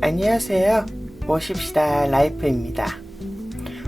안녕하세요. 모십시다 라이프입니다.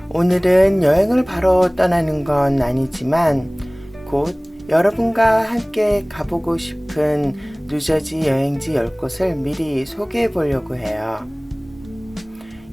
오늘은 여행을 바로 떠나는 건 아니지만 곧 여러분과 함께 가보고 싶은 뉴저지 여행지 10곳을 미리 소개해 보려고 해요.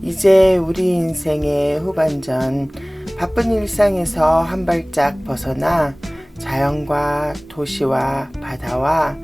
이제 우리 인생의 후반전 바쁜 일상에서 한 발짝 벗어나 자연과 도시와 바다와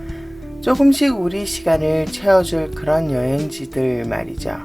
조금씩 우리 시간을 채워줄 그런 여행지들 말이죠.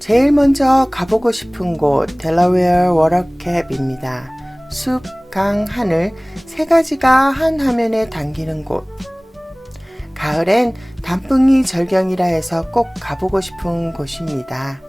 제일 먼저 가보고 싶은 곳 델라웨어 워터캡입니다. 숲, 강, 하늘 세 가지가 한 화면에 담기는 곳. 가을엔 단풍이 절경이라 해서 꼭 가보고 싶은 곳입니다.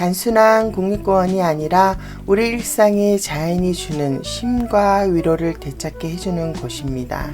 단순한 국립공원이 아니라 우리 일상에 자연이 주는 쉼과 위로를 되찾게 해주는 곳입니다.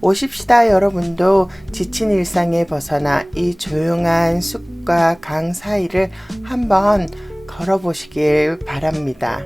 오십시다 여러분도 지친 일상에 벗어나 이 조용한 숲과 강 사이를 한번 걸어보시길 바랍니다.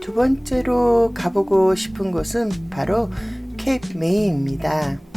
두 번째로 가보고 싶은 곳은 바로 케이프 메이입니다.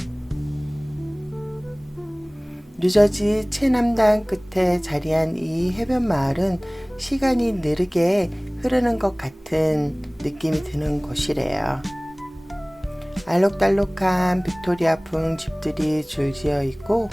뉴저지 최남단 끝에 자리한 이 해변 마을은 시간이 느리게 흐르는 것 같은 느낌이 드는 곳이래요. 알록달록한 빅토리아풍 집들이 줄지어 있고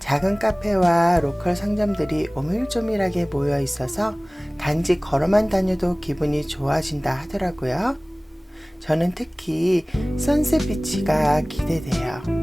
작은 카페와 로컬 상점들이 오밀조밀하게 모여 있어서 단지 걸어만 다녀도 기분이 좋아진다 하더라고요. 저는 특히 선셋 비치가 기대돼요.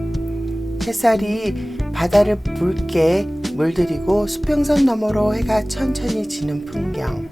햇살이 바다를 붉게 물들이고 수평선 너머로 해가 천천히 지는 풍경.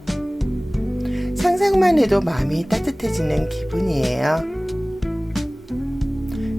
상상만 해도 마음이 따뜻해지는 기분이에요.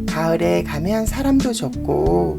가을에 가면 사람도 적고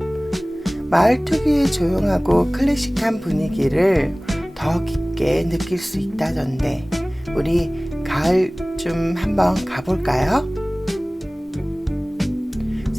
마을 특유의 조용하고 클래식한 분위기를 더 깊게 느낄 수 있다던데 우리 가을쯤 한번 가볼까요?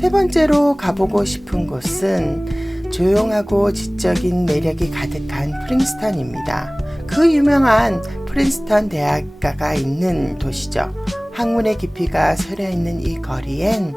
세 번째로 가보고 싶은 곳은 조용하고 지적인 매력이 가득한 프린스턴입니다. 그 유명한 프린스턴 대학가가 있는 도시죠. 학문의 깊이가 서려 있는 이 거리엔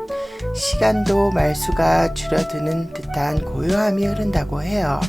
시간도 말수가 줄어드는 듯한 고요함이 흐른다고 해요.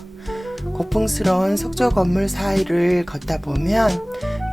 고풍스러운 석조 건물 사이를 걷다 보면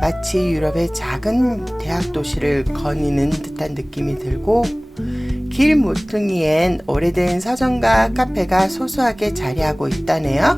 마치 유럽의 작은 대학 도시를 거니는 듯한 느낌이 들고 길 모퉁이엔 오래된 서점과 카페가 소소하게 자리하고 있다네요.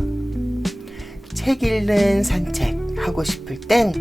책 읽는 산책 하고 싶을 땐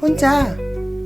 혼자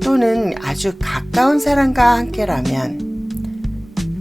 또는 아주 가까운 사람과 함께라면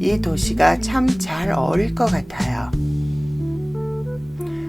이 도시가 참 잘 어울릴 것 같아요.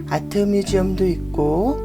아트 뮤지엄도 있고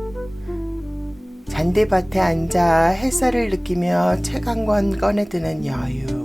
잔디밭에 앉아 햇살을 느끼며 책 한 권 꺼내드는 여유.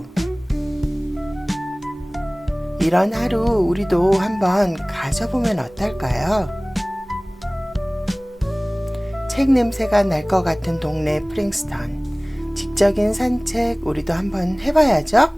이런 하루 우리도 한번 가져보면 어떨까요? 책 냄새가 날 것 같은 동네 프링스턴. 직적인 산책 우리도 한번 해봐야죠.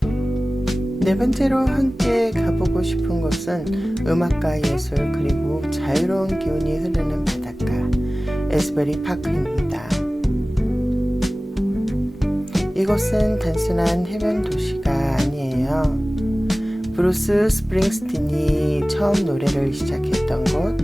네 번째로 함께 가보고 싶은 곳은 음악과 예술 그리고 자유로운 기운이 흐르는 바닷가 에스베리 파크입니다. 이곳은 단순한 해변 도시가 아니에요. 브루스 스프링스틴이 처음 노래를 시작했던 곳,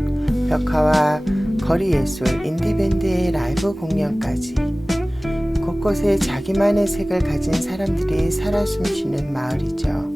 벽화와 거리 예술, 인디밴드의 라이브 공연까지 곳곳에 자기만의 색을 가진 사람들이 살아 숨쉬는 마을이죠.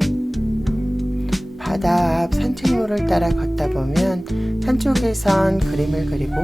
바다 앞 산책로를 따라 걷다 보면 한쪽에선 그림을 그리고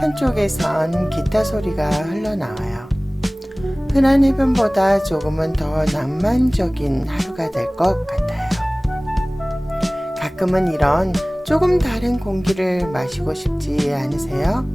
한쪽에선 기타 소리가 흘러나와요. 흔한 해변보다 조금은 더 낭만적인 하루가 될 것 같아요. 가끔은 이런 조금 다른 공기를 마시고 싶지 않으세요?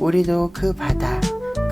우리도 그 바다,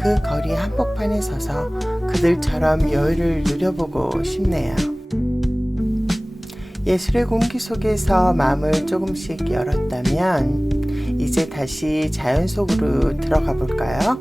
그 거리 한복판에 서서 그들처럼 여유를 누려보고 싶네요. 예술의 공기 속에서 마음을 조금씩 열었다면 이제 다시 자연 속으로 들어가 볼까요?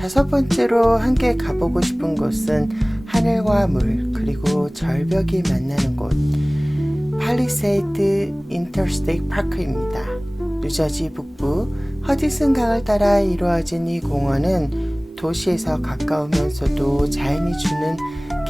다섯 번째로 함께 가보고 싶은 곳은 하늘과 물 그리고 절벽이 만나는 곳 팔리세이드 인터스테이트 파크입니다. 뉴저지 북부 허디슨 강을 따라 이루어진 이 공원은 도시에서 가까우면서도 자연이 주는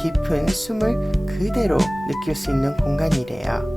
깊은 숨을 그대로 느낄 수 있는 공간이래요.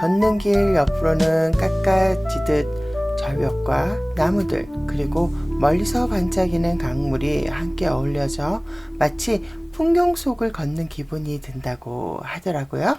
걷는 길 옆으로는 깎아지듯 절벽과 나무들 그리고 멀리서 반짝이는 강물이 함께 어울려져 마치 풍경 속을 걷는 기분이 든다고 하더라고요.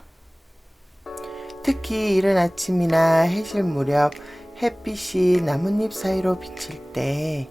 특히 이른 아침이나 해질 무렵 햇빛이 나뭇잎 사이로 비칠 때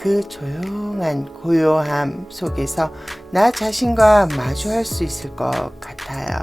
그 조용한 고요함 속에서 나 자신과 마주할 수 있을 것 같아요.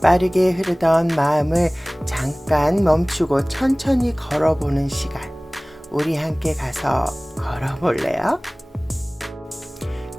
빠르게 흐르던 마음을 잠깐 멈추고 천천히 걸어보는 시간. 우리 함께 가서 걸어볼래요?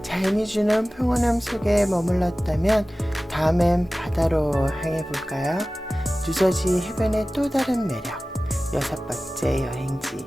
자연이 주는 평온함 속에 머물렀다면 다음엔 바다로 향해 볼까요? 뉴저지 해변의 또 다른 매력. 여섯 번째 여행지.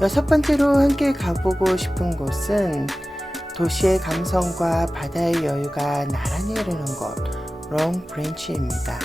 여섯 번째로 함께 가보고 싶은 곳은 도시의 감성과 바다의 여유가 나란히 흐르는 곳, 롱 브랜치입니다.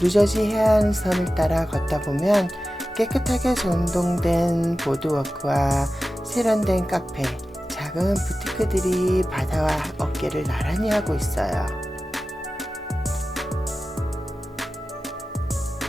뉴저지 해안선을 따라 걷다 보면 깨끗하게 전동된 보드워크와 세련된 카페, 작은 부티크들이 바다와 어깨를 나란히 하고 있어요.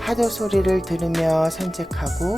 파도 소리를 들으며 산책하고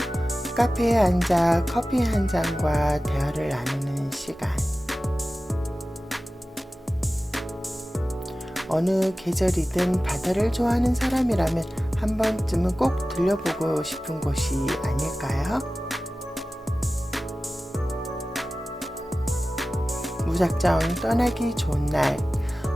카페에 앉아 커피 한 잔과 대화를 나누는 시간. 어느 계절이든 바다를 좋아하는 사람이라면 한 번쯤은 꼭 들려보고 싶은 곳이 아닐까요? 무작정 떠나기 좋은 날,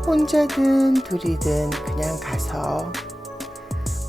혼자든 둘이든 그냥 가서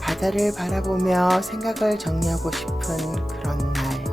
바다를 바라보며 생각을 정리하고 싶은 그런 날,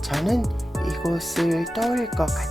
저는 이곳을 떠올릴 것 같아요.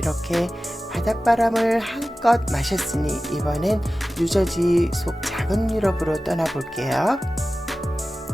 이렇게 바닷바람을 한껏 마셨으니 이번엔 뉴저지 속 작은 유럽으로 떠나볼게요.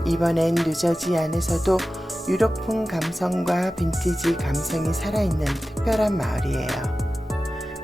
이번엔 뉴저지 안에서도 유럽풍 감성과 빈티지 감성이 살아있는 특별한 마을이에요.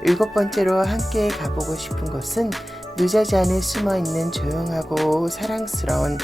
일곱 번째로 함께 가보고 싶은 곳은 뉴저지 안에 숨어 있는 조용하고 사랑스러운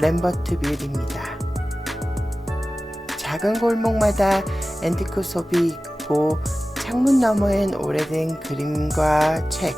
램버트 빌입니다. 작은 골목마다 앤티크 숍이 있고 창문 너머엔 오래된 그림과 책,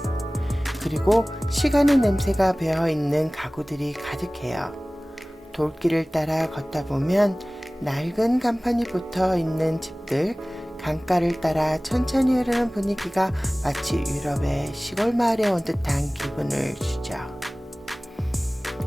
그리고 시간의 냄새가 배어 있는 가구들이 가득해요. 돌길을 따라 걷다 보면 낡은 간판이 붙어 있는 집들, 강가를 따라 천천히 흐르는 분위기가 마치 유럽의 시골 마을에 온 듯한 기분을 주죠.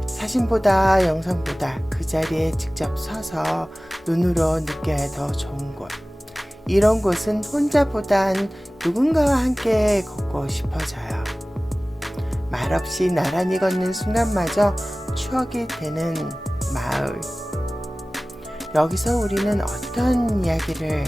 사진보다 영상보다 그 자리에 직접 서서 눈으로 느껴야 더 좋은 곳. 이런 곳은 혼자보단 누군가와 함께 걷고 싶어져요. 말없이 나란히 걷는 순간마저 추억이 되는 마을. 여기서 우리는 어떤 이야기를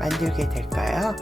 만들게 될까요?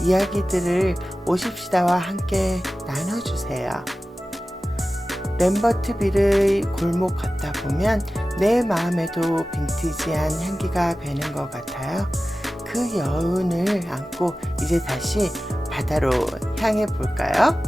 이야기들을 오십시다와 함께 나눠주세요. 램버트 빌의 골목 걷다 보면 내 마음에도 빈티지한 향기가 배는 것 같아요. 그 여운을 안고 이제 다시 바다로 향해 볼까요?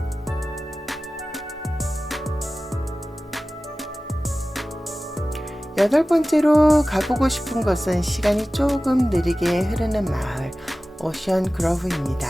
여덟 번째로 가보고 싶은 곳은 시간이 조금 느리게 흐르는 마을 오션 그로브입니다.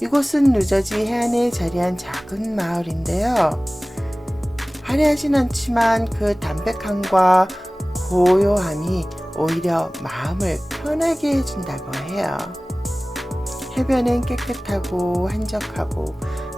이곳은 뉴저지 해안에 자리한 작은 마을인데요. 화려하진 않지만 그 담백함과 고요함이 오히려 마음을 편하게 해준다고 해요. 해변은 깨끗하고 한적하고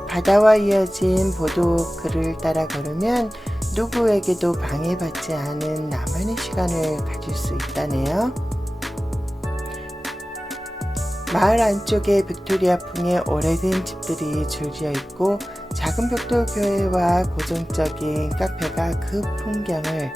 바다와 이어진 보도크를 따라 걸으면 누구에게도 방해받지 않은 나만의 시간을 가질 수 있다네요. 마을 안쪽에 빅토리아 풍의 오래된 집들이 줄지어 있고 작은 벽돌 교회와 고정적인 카페가 그 풍경을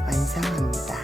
완성합니다.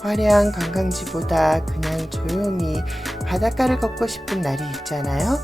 화려한 관광지보다 그냥 조용히 바닷가를 걷고 싶은 날이 있잖아요.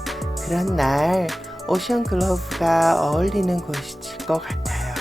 그런 날 오션 글로브가 어울리는 곳일 것 같아요.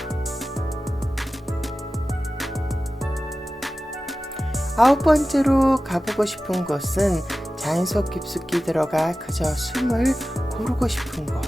아홉 번째로 가보고 싶은 곳은 자연 속 깊숙이 들어가 그저 숨을 고르고 싶은 곳.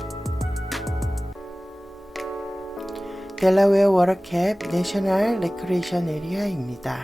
델라웨어 워터캡 내셔널 레크레이션 에리아입니다.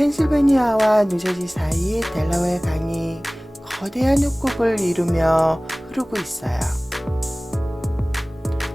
펜실베니아와 뉴저지 사이 델라웨어 강이 거대한 협곡을 이루며 흐르고 있어요.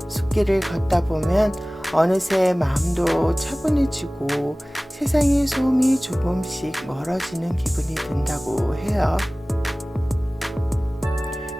숲길을 걷다 보면 어느새 마음도 차분해지고 세상의 소음이 조금씩 멀어지는 기분이 든다고 해요.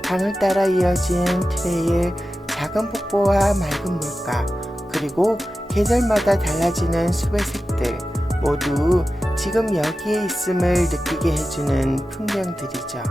강을 따라 이어진 트레일, 작은 폭포와 맑은 물가, 그리고 계절마다 달라지는 숲의 색들, 모두 지금 여기에 있음을 느끼게 해주는 풍경들이죠.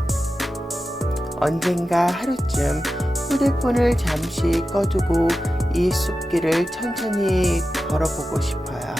언젠가 하루쯤 휴대폰을 잠시 꺼두고 이 숲길을 천천히 걸어보고 싶어요.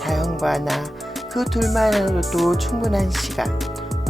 자연과 나, 그 둘만으로도 충분한 시간.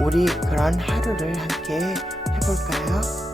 우리 그런 하루를 함께 해볼까요?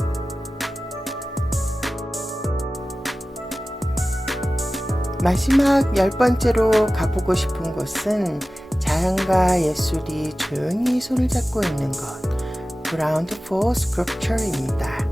마지막 열 번째로 가보고 싶은 곳은 자연과 예술이 조용히 손을 잡고 있는 곳, Ground for Sculpture입니다.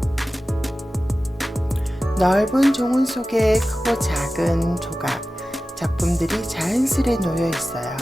넓은 종은 속에 크고 작은 조각, 작품들이 자연스레 놓여 있어요.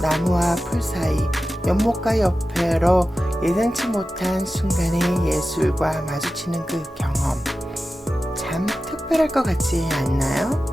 나무와 풀 사이, 연못과 옆에로 예상치 못한 순간의 예술과 마주치는 그 경험. 참 특별할 것 같지 않나요?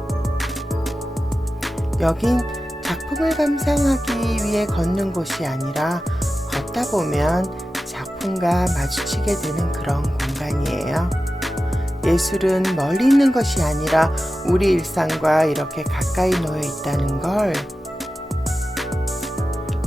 여긴 작품을 감상하기 위해 걷는 곳이 아니라 걷다 보면 작품과 마주치게 되는 그런 공간이에요. 예술은 멀리 있는 것이 아니라 우리 일상과 이렇게 가까이 놓여 있다는 걸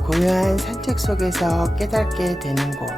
고요한 산책 속에서 깨닫게 되는 곳.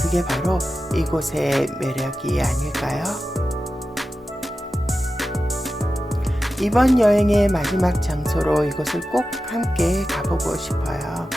그게 바로 이곳의 매력이 아닐까요? 이번 여행의 마지막 장소로 이곳을 꼭 함께 가보고 싶어요.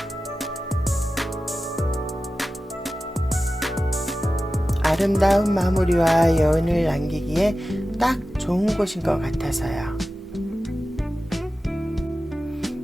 아름다운 마무리와 여운을 남기기에 딱 좋은 곳인 것 같아서요.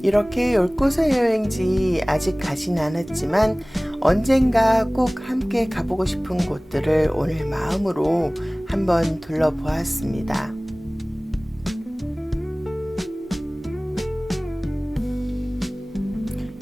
이렇게 열 곳의 여행지 아직 가진 않았지만 언젠가 꼭 함께 가보고 싶은 곳들을 오늘 마음으로 한번 둘러보았습니다.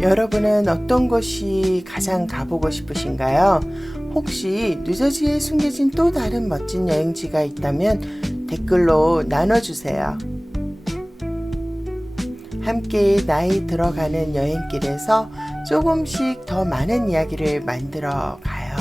여러분은 어떤 곳이 가장 가보고 싶으신가요? 혹시 뉴저지에 숨겨진 또 다른 멋진 여행지가 있다면 댓글로 나눠주세요. 함께 나이 들어가는 여행길에서 조금씩 더 많은 이야기를 만들어 가요.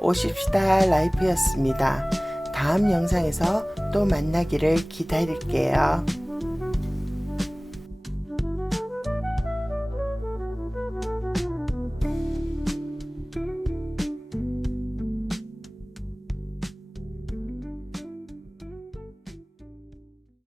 오십시다 라이프였습니다. 다음 영상에서 또 만나기를 기다릴게요.